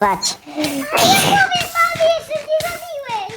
Patrz. Panie, jeszcze nie zabiłeś!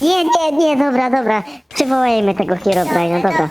Nie, nie, nie, dobra, dobra. Przywołajmy tego Herobrine'a, dobra. dobrze.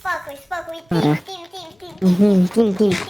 Spokój, spokój. Dobra. Tim, tim, tim, tim, tim, Mhm.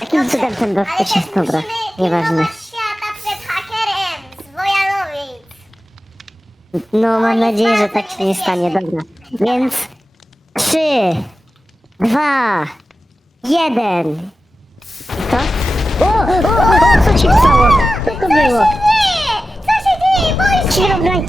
Jakim Dobrze, cudem ten ale się- też dobra, musimy nieważne. pilnować świata przed hakerem z Wojanowic. No, mam nadzieję, że tak się nie stanie, dobra. Więc trzy, dwa, jeden. Co? O, o, o, o, co się stało? Nie! Co się dzieje? Boję się! Herobrine,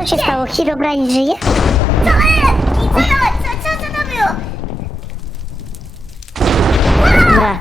co się stało? Herobrine żyje? Co, e, i co, to, co, co, co to było? Dobra.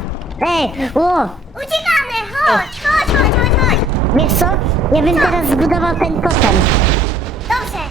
Ej, o, Uciekamy! Chodź, chodź, chodź, chodź, chodź! wiesz co? Ja bym teraz zbudował ten totem. Dobrze.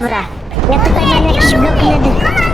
Dobra, ja tutaj mam jakiś blok nedy. To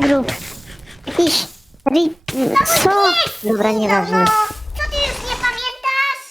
Grup? Jakiś... Ri... Co? Dobra, nieważne. Co ty już nie pamiętasz?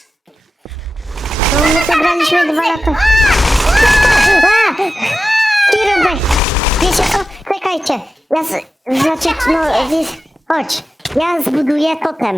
No my to graliśmy dwa lata. Herobrine! Wiecie co? Czekajcie. Ja z... Znaczy, no, wiesz, chodź. Ja zbuduję totem.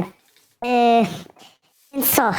Yy, więc co?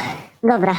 Dobra.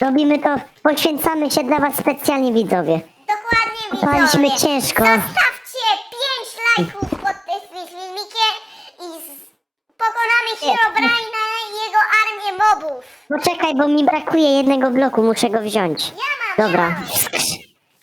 Robimy to, poświęcamy się dla was specjalnie widzowie. Dokładnie widzowie. ciężko. Zostawcie 5 lajków Poczekaj, bo mi brakuje jednego bloku, muszę go wziąć. Ja mam, Dobra. ja mam. W skrzy-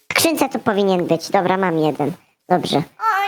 w skrzynce to powinien być. Dobra, mam jeden. Dobrze. O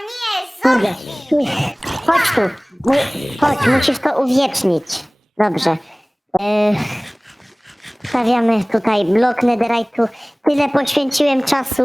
nie, Kurde. zombie! Chodź tu. Mu- Chodź, musisz to uwiecznić. Dobrze. Yy, stawiamy tutaj blok netherite'u. Tyle poświęciłem czasu.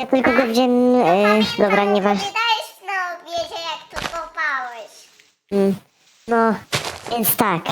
Ja tylko go wziąłem... Yy, dobra, nieważne. Wydajesz na obiedzie, jak tu kopałeś. Mm, No, więc tak.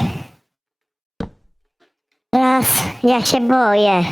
Ja się boję.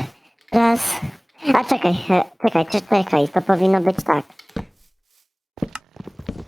Raz. A czekaj, e, czekaj, czy- czekaj, to powinno być tak.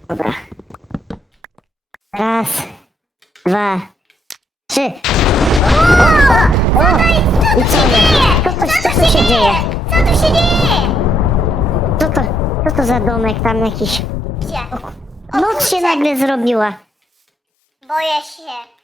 Dobra. Raz, dwa, trzy. O! I co jest? Co to, co tu się dzieje? Co tu się dzieje? Co to, co to za domek tam jakiś? Gdzie? Noc się nagle zrobiła. Boję się.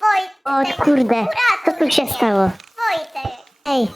Wojtek. O kurde, co tu się stało? Wojtek. Ej.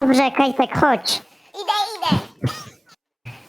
Dobrze, Kajtek, chodź. Idę, idę.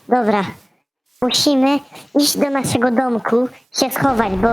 Dobra. Musimy iść do naszego domku, się schować, bo...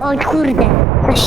Oj kurde, coś...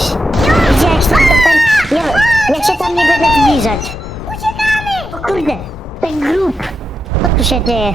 Widziałeś tam to ten... Ja, ja się tam nie będę zbliżać. Uciekamy! O kurde, ten grób. Co tu się dzieje?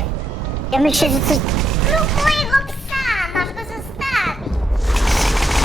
Ja myślę, że coś... Lub mojego psa. Masz go zostawić.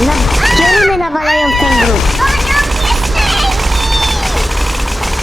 Na... Pioruny nawalają w ten grób.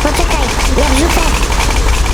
Poczekaj, ja wrzucę...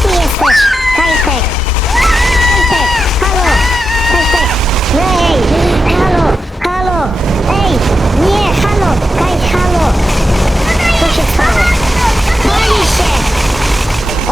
Ty jesteś, Kajtek. Kajtek, halo! Kajtek, ej! Halo, halo! Ej, nie, halo! Kaj, halo! Co się stało? Pali się!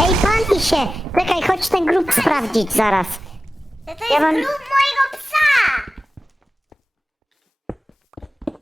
Ej, pali się! Czekaj, chodź ten grób sprawdzić zaraz. To, to Ja jest mam- grób mojego psa.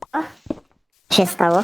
Co się stało?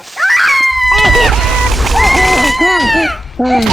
Ej,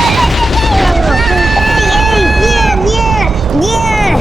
nie, nie, nie!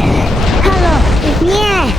Halo, nie!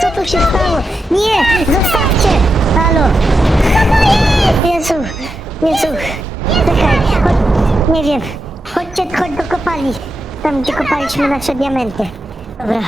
Co tu się stało? Nie, zostawcie! Halo! Jezu, Jezu, czekaj, chodź, nie wiem, chodźcie, chodź do kopalni, tam gdzie kopaliśmy nasze diamenty. Dobra,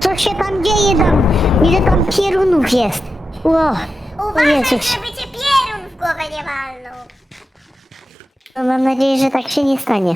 co się tam dzieje tam? Ile tam pierunów jest? Ło, Uważaj, Jezus. żeby cię pierun w głowę nie walnął. No mam nadzieję, że tak się nie stanie.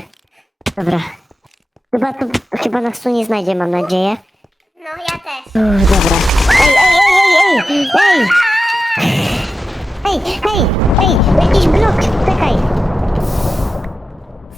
Dobra. Chyba tu, chyba nas tu nie znajdzie, mam nadzieję. No ja też. Uff, dobra. Ej, ej, ej, ej, ej, ej! Ej, ej, ej, jakiś blok, czekaj.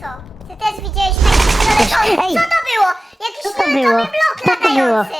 Co? Ty też widziałeś taki fioletowy... Ej! Co to było? Jakiś Co to fioletowy było? blok Co to było? latający.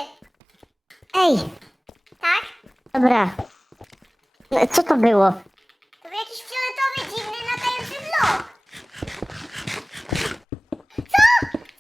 Ej, Tak? Dobra. Co to było? To był jakiś fioletowy, dziwny, latający blok. Co?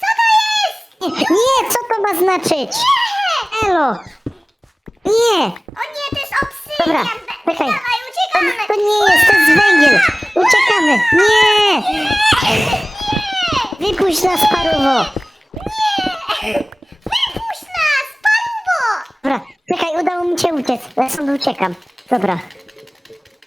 Co to jest? Nie, co to ma znaczyć? Nie! Elo! Nie! O nie, to jest obsydian. Dobra, Be- czekaj. Dawaj, To, uciekamy. to nie jest, to jest węgiel! Uciekamy! Nie! Nie! Wypuść nas, paruwo! Wypuść nas, paruwo! Dobra, czekaj, udało mi się uciec. Ja stąd uciekam. Dobra.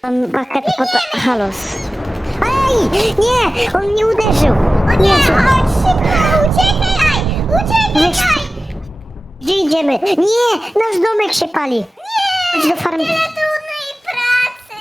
Mam pakiet pod... Halos. Ej! Nie! On mnie uderzył! O nie, co- chodź szybko, uciekaj! Uciekaj! Gdzie idziemy? Nie! Nasz domek się pali! Nie! Chodź do farmy. Tyle trudnej pracy,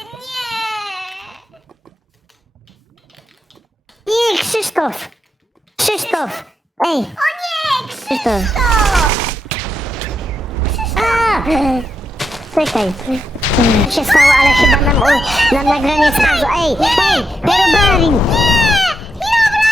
nie! Nie, Krzysztof! Krzysztof! Ej! O nie, Krzysztof! Krzysztof! A! Czekaj. Co się stało, ale chyba nam, u, nam nagranie spadło. Ej! Ej! Herobarin!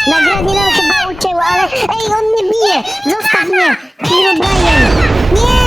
Nagranie nam chyba ucięło, ale ej, on mnie bije! Zostaw mnie! Herobrine! Nie!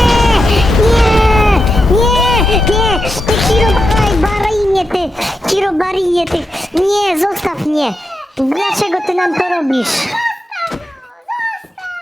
Nie! Nie! Nie! Ty Herobarinie, ty! Herobarinie, ty! Nie! Zostaw mnie! Dlaczego ty nam to robisz?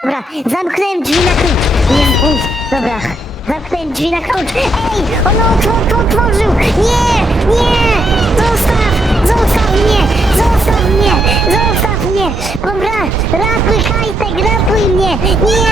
Dobra, zamknąłem drzwi na klucz. Nie, dobra, zamknąłem drzwi na klucz. Ej, on otw- to otworzył! Nie, nie! Zostaw, zostaw mnie, zostaw mnie, zostaw mnie! Dobra, ratuj Hajtek, ratuj mnie! Nie, nie,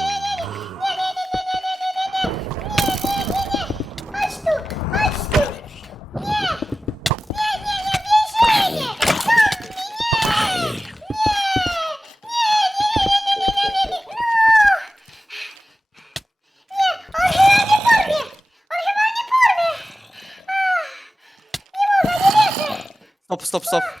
stop, stop.